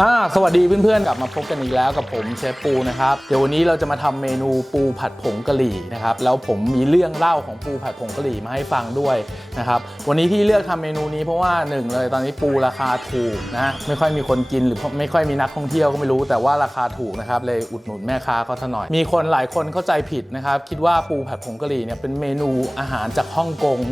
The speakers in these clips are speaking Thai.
อ่าสวัสดีเพื่อนๆกลับมาพบกันอีกแล้วกับผมเชฟปูนะครับเดี๋ยววันนี้เราจะมาทำเมนูปูผัดผงกะหรี่นะครับแล้วผมมีเรื่องเล่าของปูผัดผงกะหรี่มาให้ฟังด้วยนะครับวันนี้ที่เลือกทำเมนูนี้เพราะว่าหนึ่งเลยตอนนี้ปูราคาถูกนะไม่ค่อยมีคนกินหรือไม่ค่อยมีนักท่องเที่ยวก็ไม่รู้ แต่ว่าราคาถูกนะครับเลยอุดหนุนแม่ค้าเขาซะหน่อย มีคนหลายคนเข้าใจผิดนะครับคิดว่าปูผัดผงกะหรี่เนี่ยเป็นเมนูอาหารจากฮ่องกง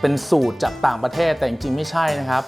เป็นสูตรจากต่างประเทศแต่จริงๆไม่ใช่นะครับ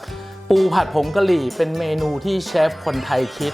ปูผัดผงกะหรี่เป็นเมนูที่เชฟคนไทยคิด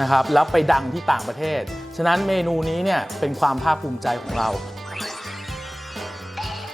นะครับแล้วไปดังที่ต่างประเทศ ฉะนั้นเมนูนี้เนี่ยเป็นความภาคภูมิใจของเรา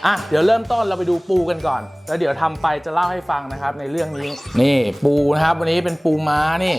อะเดี๋ยวเริ่มต้นเราไปดูปูกันก่อน แล้วเดี๋ยวทำไปจะเล่าให้ฟังนะครับในเรื่องนี้ นี่ปูนะครับ วันนี้เป็นปูม้านี่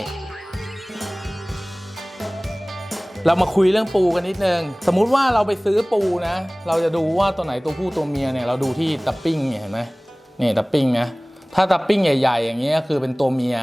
เรามาคุยเรื่องปูกันนิดนึง สมมุติว่าเราไปซื้อปูนะ เราจะดูว่าตัวไหนตัวผู้ตัวเมียเนี่ยเราดูที่ตับปิ้งเนี่ยเห็นไหมนี่ตับปิ้งนะ ถ้าตับปิ้งใหญ่ ๆ อย่างนี้ยคือเป็นตัวเมีย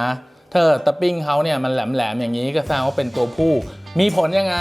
นะถ้าตับปิ้งเขาเนี่ยมันแหลมๆอย่างนี้ก็แสดงว่าเป็นตัวผู้ มีผลยังไง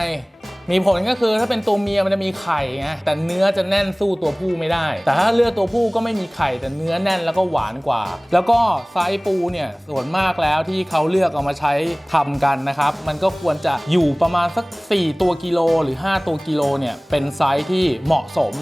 มีผลก็คือถ้าเป็นตัวเมียมันจะมีไข่ไงแต่เนื้อจะแน่นสู้ตัวผู้ไม่ได้ แต่ถ้าเลือกตัวผู้ก็ไม่มีไข่แต่เนื้อแน่นแล้วก็หวานกว่า แล้วก็ไซส์ปูเนี่ยส่วนมากแล้วที่เขาเลือกเอามาใช้ทำกันนะครับ มันก็ควรจะอยู่ประมาณสัก 4 ตัวกิโลหรือ 5 ตัวกิโลเนี่ยเป็นไซส์ที่เหมาะสม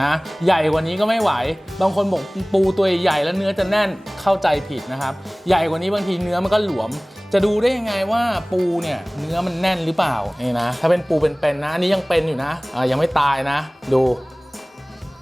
นะใหญ่กว่านี้ก็ไม่ไหว บางคนบอกปูตัวใหญ่แล้วเนื้อจะแน่นเข้าใจผิดนะครับ ใหญ่กว่านี้บางทีเนื้อมันก็หลวม จะดูได้ยังไงว่าปูเนี่ยเนื้อมันแน่นหรือเปล่านี่นะถ้าเป็นปูเป็นๆนะอันนี้ยังเป็นอยู่นะอ่ายังไม่ตายนะ ดู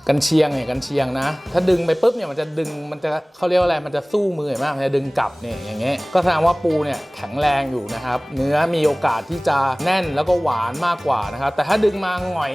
กันเชียงเนี่ยกันเชียงนะ ถ้าดึงไปปุ๊บเนี่ยมันจะดึงมันจะเขาเรียกว่าอะไรมันจะสู้มือเห็นไหมมันจะดึงกลับเนี่ยอย่างเงี้ยก็แสดงว่าปูเนี่ยแข็งแรงอยู่นะครับ เนื้อมีโอกาสที่จะแน่นแล้วก็หวานมากกว่านะครับ แต่ถ้าดึงมาหงอย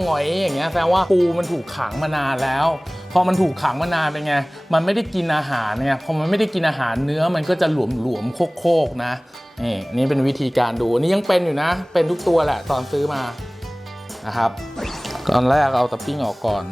หงอยอย่างเงี้ยแสดงว่าปูมันถูกขังมานานแล้วพอมันถูกขังมานานเป็นไง มันไม่ได้กินอาหารเนี่ยพอมันไม่ได้กินอาหารเนื้อมันก็จะหลวมหลวมๆโคกๆนะนี่นี่เป็นวิธีการดูอันนี้ยังเป็นอยู่นะ เป็นทุกตัวแหละตอนซื้อมานะครับ อนแรกเอาตะปิ้งออกก่อน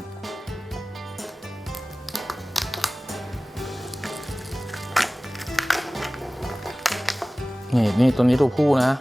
นี่นี่ตัวนี้ตัวผู้นะ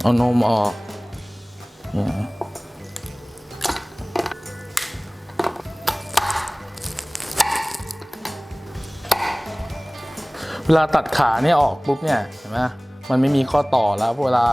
เอานมออกนี่เวลาตัดขาเนี่ยออกปุ๊บเนี่ยเห็นไหมมันไม่มีข้อต่อแล้วเวลา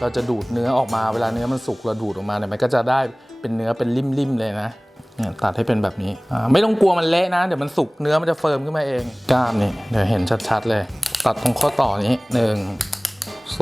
เราจะดูดเนื้อออกมาเวลาเนื้อมันสุกเราดูดออกมาเนี่ยมันก็จะได้ เป็นเนื้อเป็นริมๆเลยนะเนี่ยตัดให้เป็นแบบนี้ ไม่ต้องกลัวมันเละนะ เดี๋ยวมันสุกเนื้อมันจะเฟิร์มขึ้นมาเองกล้ามนี่เดี๋ยวเห็นชัดๆเลย ตัดตรงข้อต่อนี้หนึ่ง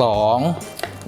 สอง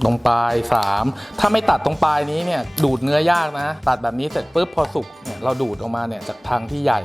ตรงปลายสามถ้าไม่ตัดตรงปลายนี้เนี่ยดูดเนื้อยากนะ ตัดแบบนี้เสร็จปุ๊บพอสุกเนี่ยเราดูดออกมาเนี่ยจากทางที่ใหญ่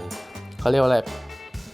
เขาเรียกว่าอะไร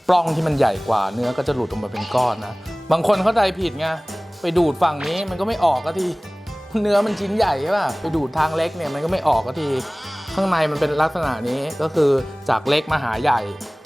ปล้องที่มันใหญ่กว่าเนื้อก็จะหลุดออกมาเป็นก้อนนะ บางคนเข้าใจผิดไงไปดูดฝั่งนี้มันก็ไม่ออกก็ที เนื้อมันชิ้นใหญ่ใช่ป่ะไปดูดทางเล็กเนี่ยมันก็ไม่ออกก็ที ข้างในมันเป็นลักษณะนี้ก็คือจากเล็กมาหาใหญ่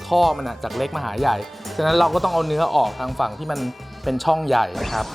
ท่อมันอะจากเล็กมาหาใหญ่ ฉะนั้นเราก็ต้องเอาเนื้อออกทางฝั่งที่มันเป็นช่องใหญ่นะครับ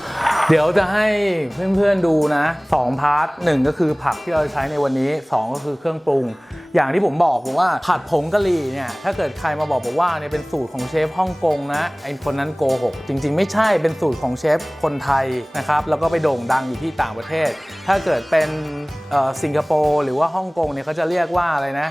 เดี๋ยวจะให้เพื่อนๆดูนะ2พาร์ทหนึ่งก็คือผักที่เราใช้ในวันนี้ 2 ก็คือเครื่องปรุง อย่างที่ผมบอกผมว่าผัดผงกะหรี่เนี่ยถ้าเกิดใครมาบอกบอกว่าเนี่ยเป็นสูตรของเชฟฮ่องกงนะไอคนนั้นโกหกจริง ๆ ไม่ใช่เป็นสูตรของเชฟคนไทยนะครับแล้วก็ไปโด่งดังอยู่ที่ต่างประเทศ ถ้าเกิดเป็นสิงคโปร์หรือว่าฮ่องกงเนี่ยเขาจะเรียกว่าอะไรนะ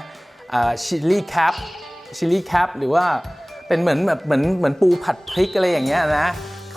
ชิลลี่แคปชิลลี่แคปหรือว่าเป็นเหมือนแบบเหมือนเหมือนปูผัดพริกอะไรอย่างเงี้ยนะ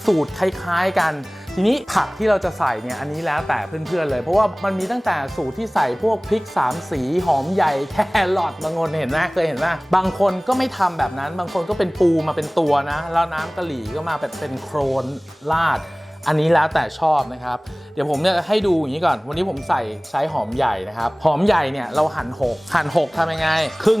สูตรคล้าย ๆกัน ทีนี้ผักที่เราจะใส่เนี่ยอันนี้แล้วแต่เพื่อนๆเลย เพราะว่ามันมีตั้งแต่สูตรที่ใส่พวกพริก 3 สีหอมใหญ่แครอทบางคนเห็นไหมเคยเห็นไหมบางคนก็ไม่ทำแบบนั้น บางคนก็เป็นปูมาเป็นตัวนะ แล้วน้ำกะหรี่ก็มาแบบเป็นโครนราดอันนี้แล้วแต่ชอบนะครับ เดี๋ยวผมจะให้ดูอย่างนี้ก่อน วันนี้ผมใส่ใช้หอมใหญ่นะครับ หอมใหญ่เนี่ยเราหั่นหกหั่นหกทำยังไง ครึ่ง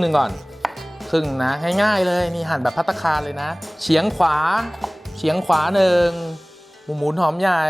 หนึ่งก่อน ครึ่งนะง่ายๆเลยนี่หั่นแบบพัตคาเลยนะ เฉียงขวา เฉียงขวาหนึ่ง หมูหมุนหอมใหญ่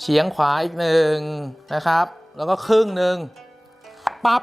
เฉียงขวาอีกหนึ่งนะครับ แล้วก็ครึ่งหนึ่งปั๊บ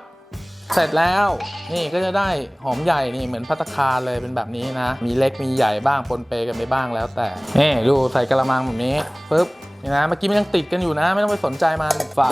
เสร็จแล้วนี่ก็จะได้หอมใหญ่นี่เหมือนพัตคาเลยเป็นแบบนี้นะ มีเล็กมีใหญ่บ้างปนเปกันไปบ้างแล้วแต่นี่ดูใส่กระมังแบบนี้ปุ๊บนี่นะเมื่อกี้มันยังติดกันอยู่นะ ไม่ต้องไปสนใจมันฝา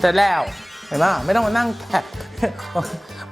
เสร็จแล้วเห็นไหมไม่ต้องมานั่งแกะ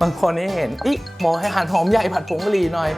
บางคนนี่เห็นอีกบอให้หั่นหอมใหญ่ผัดผงกะหรี่หน่อย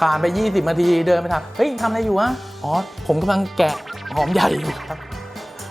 ผ่านไป 20นาทีเดินไปถามเฮ้ยทำอะไรอยู่วะอ๋อผมกำลังแกะหอมใหญ่อยู่ครับ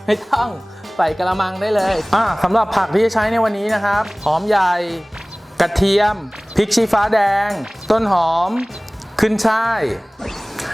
ไม่ต้องใส่กระมังได้เลยอ่าสำหรับผักที่จะใช้ในวันนี้นะครับ หอมใหญ่ กระเทียมพริกชี้ฟ้าแดง ต้นหอมขึ้นช่าย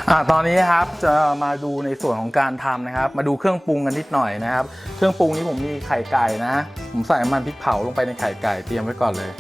อะตอนนี้นะครับจะมาดูในส่วนของการทำนะครับ มาดูเครื่องปรุงกันนิดหน่อยนะครับ เครื่องปรุงนี้ผมมีไข่ไก่นะ ผมใส่น้ำมันพริกเผาลงไปในไข่ไก่เตรียมไว้ก่อนเลย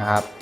นะครับอืม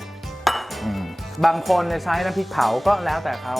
บางคนใช้น้ำพริกเผาก็แล้วแต่เขา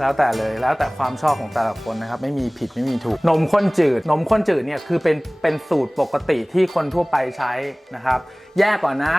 แล้วแต่เลยแล้วแต่ความชอบของแต่ละคนนะครับ ไม่มีผิดไม่มีถูก นมข้นจืด นมข้นจืดเนี่ยคือเป็นเป็นสูตรปกติที่คนทั่วไปใช้นะครับ แยกก่อนนะ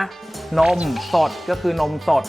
นมสดก็คือนมสด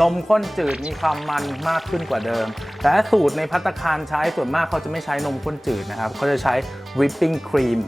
นมข้นจืดมีความมันมากขึ้นกว่าเดิม แต่สูตรในพัตคารใช้ส่วนมากเขาจะไม่ใช้นมข้นจืดนะครับเขาจะใช้วิปปิ้งครีม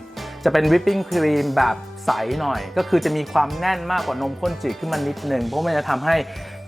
จะเป็นวิปปิ้งครีมแบบใสหน่อย ก็คือจะมีความแน่นมากกว่านมข้นจืดขึ้นมานิดนึงเพราะมันจะทำให้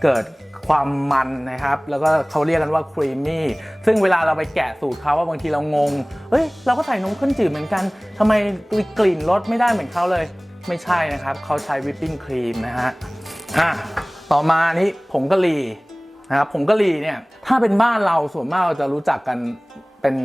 เกิด ความมันนะครับ แล้วก็เขาเรียกกันว่าครีมมี่ ซึ่งเวลาเราไปแกะสูตรเขาว่าบางทีเรางง เฮ้ย เราก็ใส่นมข้นจืดเหมือนกันทำไมกลิ่นรสไม่ได้เหมือนเขาเลย ไม่ใช่นะครับ เขาใช้วิปปิ้งครีมนะฮะ อะ ต่อมานี้ผงกะหรี่นะครับผงกะหรี่เนี่ย ถ้าเป็นบ้านเราส่วนมากเราจะรู้จักกัน เป็น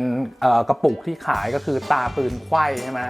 กระปุกที่ขายก็คือตาปืนไขว้ใช่ไหม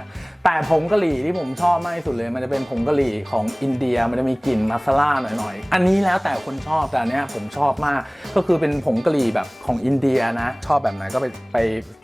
แต่ผงกะหรี่ที่ผมชอบมากที่สุดเลย มันจะเป็นผงกะหรี่ของอินเดียมันจะมีกลิ่นมาซาล่าหน่อยๆ อันนี้แล้วแต่คนชอบแต่อันเนี้ยผมชอบมากก็คือเป็นผงกะหรี่แบบของอินเดียนะ ชอบแบบไหนก็ไปไป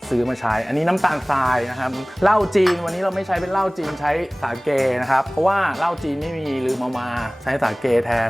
ซื้อมาใช้ อันนี้น้ำตาลทรายนะครับเหล้าจีนวันนี้เราไม่ใช้เป็นเหล้าจีนใช้สาเกนะครับเพราะว่าเหล้าจีนไม่มีลืมเอามาใช้สาเกแทน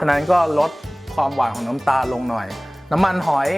ฉะนั้นก็ลดความหวานของน้ำตาลลงหน่อย น้ำมันหอย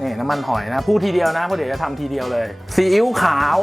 นี่น้ำมันหอยนะพูดทีเดียวนะเพราะเดี๋ยวจะทำทีเดียวเลยซีอิ๊วขาว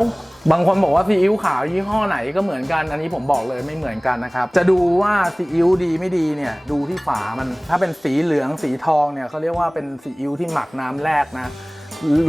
บางคนบอกว่าซีอิ๊วขาวยี่ห้อไหนก็เหมือนกัน อันนี้ผมบอกเลยไม่เหมือนกันนะครับ จะดูว่าซีอิ๊วดีไม่ดีเนี่ยดูที่ฝามันถ้าเป็นสีเหลืองสีทองเนี่ยเขาเรียกว่าเป็นซีอิ๊วที่หมักน้ำแรกนะ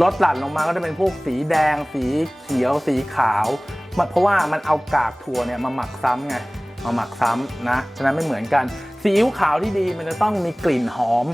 ลดหลั่นลงมาก็จะเป็นพวกสีแดง สีเขียว สีขาว เพราะว่ามันเอากากถั่วเนี่ยมาหมักซ้ำไงมาหมักซ้ำนะฉะนั้นไม่เหมือนกันซีอิ๊วขาวที่ดีมันจะต้องมีกลิ่นหอม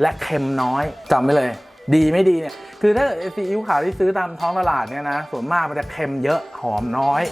และเค็มน้อยจำไว้เลย ดีไม่ดีเนี่ยคือถ้าซีอิ๊วขาวที่ซื้อตามท้องตลาดเนี่ยนะส่วนมากมันจะเค็มเยอะหอมน้อย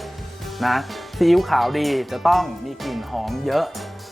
นะซีอิ๊วขาวดีจะต้องมีกลิ่นหอมเยอะ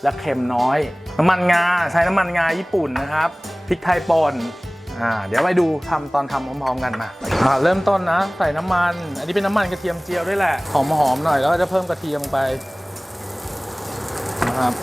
และเค็มน้อย น้ำมันงาใช้น้ำมันงาญี่ปุ่นนะครับพริกไทยป่นอ่าเดี๋ยวไปดูทำตอนทำพร้อมๆกันมาอ่าเริ่มต้นนะใส่น้ำมัน อันนี้เป็นน้ำมันกระเทียมเจียวด้วยแหละหอมๆหน่อยแล้วก็จะเพิ่มกระเทียมไปนะครับ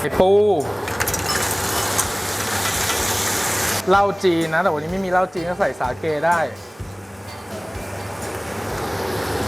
ไอปู เหล้าจีนนะ แต่วันนี้ไม่มีเหล้าจีนก็ใส่สาเกได้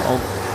โอเค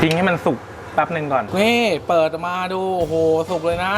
ทิ้งให้มันสุกแป๊บหนึ่งก่อน นี่เปิดมาดู โอ้โห สุกเลยนะ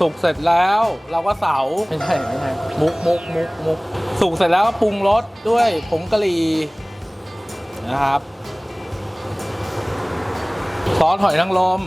สุกเสร็จแล้ว เราก็เสาไม่ใช่ ไม่ใช่ มุกมุกมุกมุกสุกเสร็จแล้วก็ปรุงรสด้วยผงกะหรี่นะครับ ซอสหอยนางรม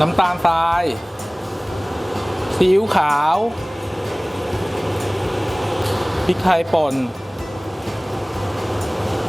น้ำตาลทรายซีอิ๊วขาวพริกไทยป่น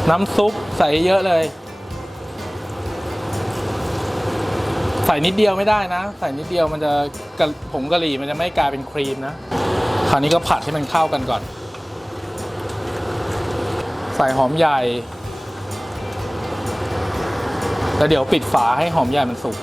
น้ำซุปใส่เยอะเลย ใส่นิดเดียวไม่ได้นะ ใส่นิดเดียวมันจะผงกะหรี่มันจะไม่กลายเป็นครีมนะ คราวนี้ก็ผัดให้มันเข้ากันก่อน ใส่หอมใหญ่ แล้วเดี๋ยวปิดฝาให้หอมใหญ่มันสุก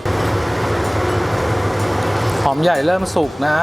หอมใหญ่เริ่มสุกนะ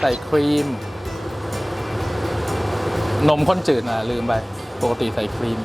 ใส่ครีม นมข้นจืดนะลืมไป ปกติใส่ครีม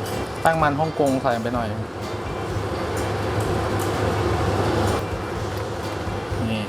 ตั้งมันฮ่องกงใส่ไปหน่อย นี่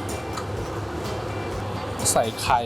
ใส่ไข่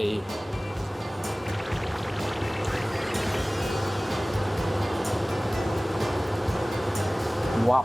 วับ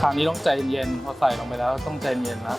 คราวนี้ต้องใจเย็น พอใส่ลงไปแล้วต้องใจเย็นนะ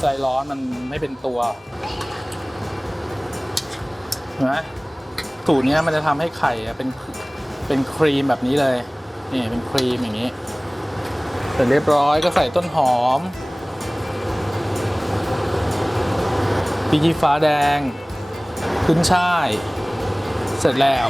ใจร้อนมันไม่เป็นตัวเห็นไหมสูตรเนี้ยมันจะทำให้ไข่เป็นเป็นครีมแบบนี้เลย นี่เป็นครีมอย่างนี้เสร็จเรียบร้อยก็ใส่ต้นหอมพริกชี้ฟ้าแดง ขึ้นช่าย เสร็จแล้ว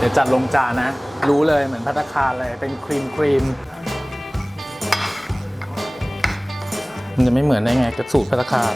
เดี๋ยวจัดลงจานนะ รู้เลยเหมือนพัตตาคารเลยเป็นครีมครีมมันจะไม่เหมือนได้ไงกับสูตรพัตตาคาร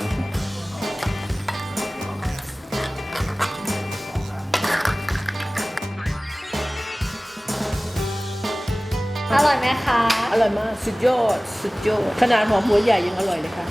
อร่อยไหมคะอร่อยมาก สุดยอด สุดยอด ขนาดหอมหัวใหญ่ยังอร่อยเลยค่ะ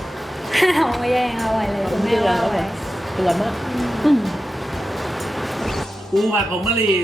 หอมไม่แย่งอร่อยเลยหอคุมณใหแม่ญ่ว่าออร่ร่ออยยอร่อยมาก ปูผัดผงกะหรี่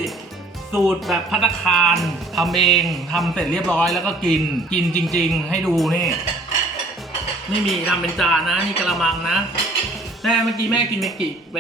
สูตรแบบพัตตาคารทำเองทำเสร็จเรียบร้อยแล้วก็กินกินจริง ๆ ให้ดูนี่ไม่มีทำเป็นจานนะนี่กระมังนะแม่เมื่อกี้แม่กินไปกี่ไป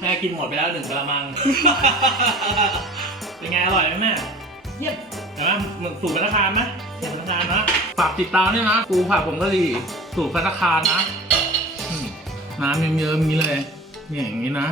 แม่กินหมดไปแล้วหนึ่งกระมัง เป็นไงอร่อยไหมแม่เยี่ยมเห็นไหมสูตรพัตตาคารไหมสูตรพัตตาคารนะฝากติดตามด้วยนะปูผัดผงกะหรี่สูตรพัตตาคารนะน้ำเยิ้มๆอย่างนี้เลยเนี่ยอย่างนี้นะ